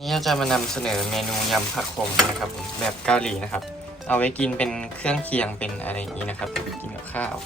นี่เราจะมานำเสนอเมนูยำผักขมนะครับผมแบบเกาหลีนะครับ เอาไว้กินเป็นเครื่องเคียงเป็นอะไรอย่างนี้นะครับ กินกับข้าว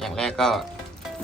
อย่างแรกก็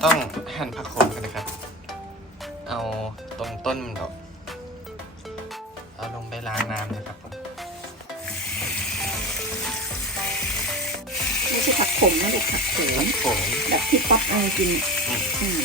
ต้องหั่นผักขมกันนะครับ เอาตรงต้นมันออกเอาลงไปล้างน้ำนะครับผมไม่ใช่ผักขมนะลูกผักโขมขมแบบที่ป๊อปเอากินอืม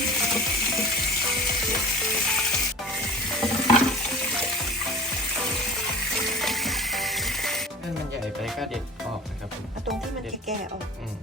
ออกนะครับผมเอาตรงที่มันแก่ๆออกอืม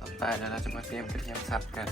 ต่อไปแล้วเราจะมาเตรียมกระเทียมสับกัน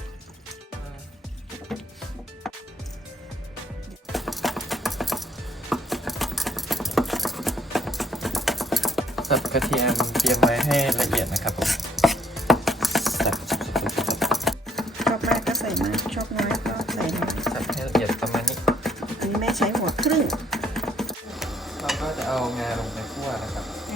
สับกระเทียมเตรียมไว้ให้ละเอียดนะครับผมสับสับสับสับสับชอบมากก็ใส่มากชอบน้อยก็ใส่น้อยสับให้ละเอียดประ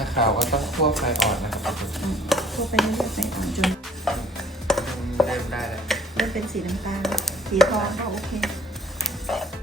งาขาวก็ต้องคั่วไฟอ่อนนะครับผมทั่วไปเรื่อยๆไปอ่อนจนเริ่มได้แล้วเริ่มเป็นสีน้ำตาลสีทองก็โอเค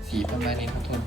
สีประมาณนี้ครับทุกคน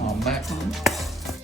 หอมมากหอม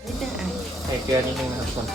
นิดนึงอะใส่เกลือนิดนึงนะครับทุกคน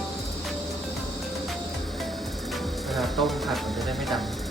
เวลาต้มผัดมันจะได้ไม่ดำ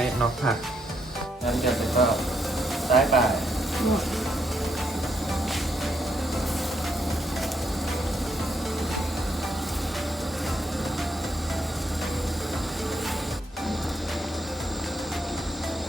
นี้เอาไว้น็อกผักน้ำเดือดแล้วก็ได้ไปหมด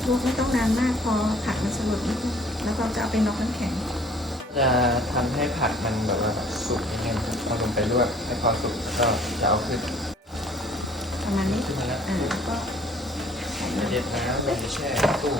ลวกไม่ต้องนานมากพอผักมันสลดนิดนึงแล้วก็จะเอาไปน็อกน้ำแข็ง จะทำให้ผักมันแบบว่าสุกนิดนึงเอาลงไปลวกให้พอสุกแล้วก็จะเอาขึ้นประมาณนี้ขึ้นมาแล้ว อ่าแล้วก็ ใส่เด็ดน้ำลงไปแช่ตู้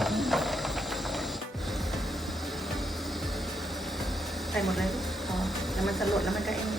ใส่หมดเลยพอแล้วมันสลดแล้วมันก็เอง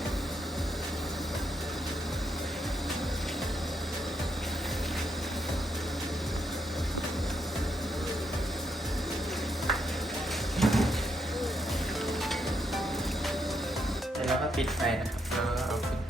เสร็จแล้วก็ปิดไฟนะครับแล้วก็เอาขึ้น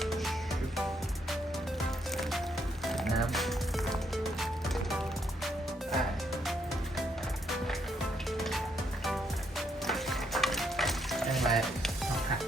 เอาผัก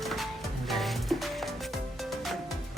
ยังไง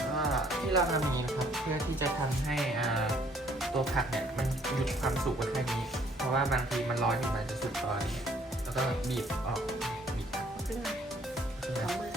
ก็ที่เราทำอย่างนี้นะครับ เพื่อที่จะทำให้อ่าตัวผักเนี่ย มันหยุดความสุกไว้แค่นี้ เพราะว่าบางทีมันร้อนอยู่มันจะสุกตอนนี้แล้วก็บีบออกบีบครับขึ้นมาสองมือ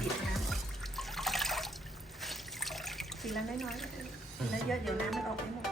บีบน้ำทีละน้อยๆก็ได้ทีละเยอะเดี๋ยวน้ำมันออกไม่หมด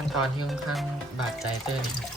ขั้นตอนที่ค่อนข้างบาดใจเต้ยนะครับ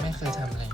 ไม่เคยทำอะไร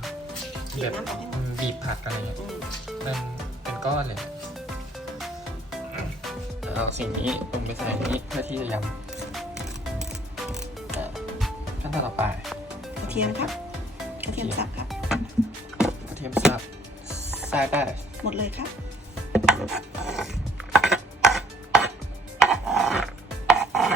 บีแบบบน้ำออกให้หมอืดมบีบผักอะไรเงี้ยอืมมันเป็นก้อนเลยเอาสิ่งนี้ลงไปใส่นี้เพื่อที่จะยำอะขั้นตอนต่อไป กระเทียมครับกระเทียมสับครับ กระเทียมสับใส่ไปหมดเลยครับ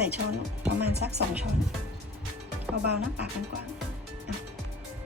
ใส่ช้อนประมาณสักสองช้อนเบาๆนะปากมันกว้างอะ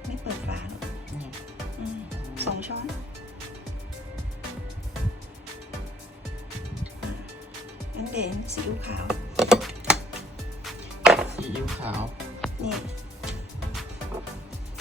ไม่เปิดฝาหรอกนี่อืมสองช้อนอะอันเดนซีอิ๊วขาวซีอิ๊วขาว นี่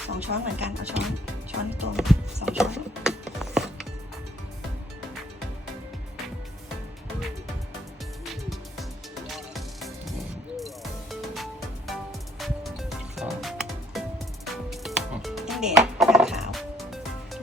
สองช้อนเหมือนกัน เอาช้อน ช้อนตัวสองช้อน เดนงาขาว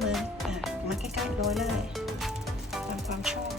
มืออะมาใกล้ๆโรยเลยตามความชอบ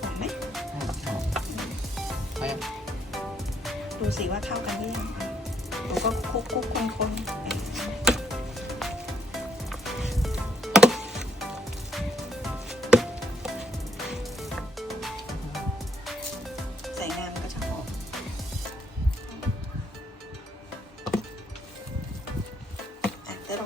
หอมไหมอืมหอมไปดูสิว่าเข้ากันหรือยังอะผมก็คลุกคลุกคนคน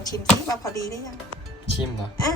ชิมซิว่าพอดีหรือยังชิมเหรออะ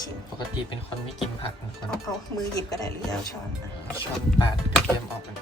ชิม ปกติเป็นคนไม่กินผักเป็นคนเอาเอามือหยิบก็ได้หรือเอาช้อนอะชอบปาดกระเทียมออกกัน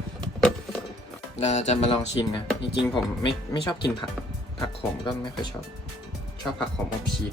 เราจะมาลองชิมนะจริงๆผมไม่ไม่ชอบกินผักผักขมก็ไม่ค่อยชอบ ชอบผักขมอบชีส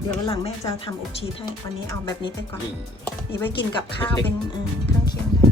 เดี๋ยววันหลังแม่จะทำอบชีสให้วันนี้เอาแบบนี้ไปก่อนดีนี่ไว้กินกับข้าวเล็กๆเป็นเออเครื่องเคียงได้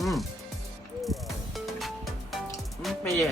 อืมอืม ไม่แย่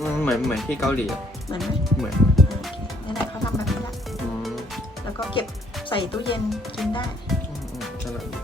อืมเหมือนเหมือนที่เกาหลีอะเหมือนไหมเหมือนอ่าโอเคนี่แหละเขาทำแบบนี้แหละอืมแล้วก็เก็บใส่ตู้เย็นกินได้ อืมอืมอร่อยดี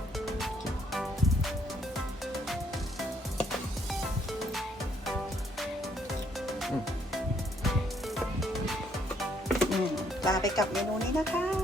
อืมลาไปกับเมนูนี้นะคะค